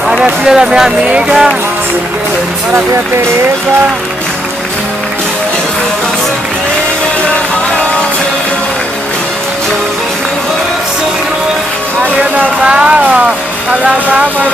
é filha da minha amiga. Maravilha Tereza. Mariana Má, ó. Alamá, Mãe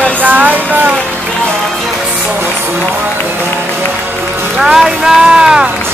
Gaina.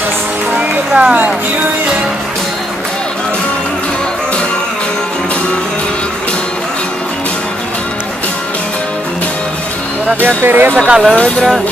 Tá vendo a Tereza Calandra,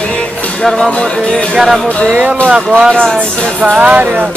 que era, uma modelo, que era modelo, agora empresária,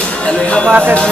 marca de,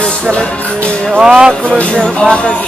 de óculos, marca de,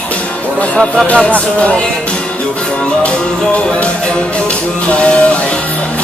da sua própria marca de roupa.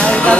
Aí tá